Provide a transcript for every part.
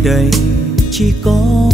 đây chỉ có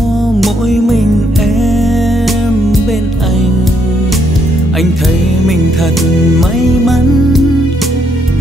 mỗi mình em bên anh. Anh thấy mình thật may mắn,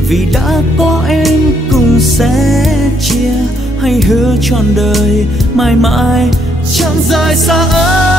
vì đã có em cùng sẽ chia hay hứa trọn đời, mãi mãi chẳng rời xa ơi.